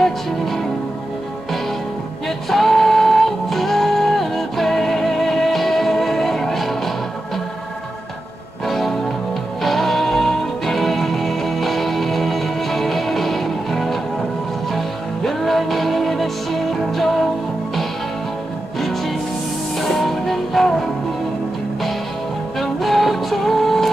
that you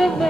泪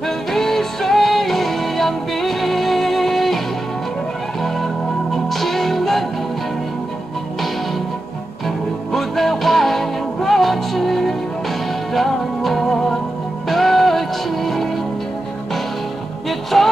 和雨水一样冰，无情的不再怀念过去，让我的情也。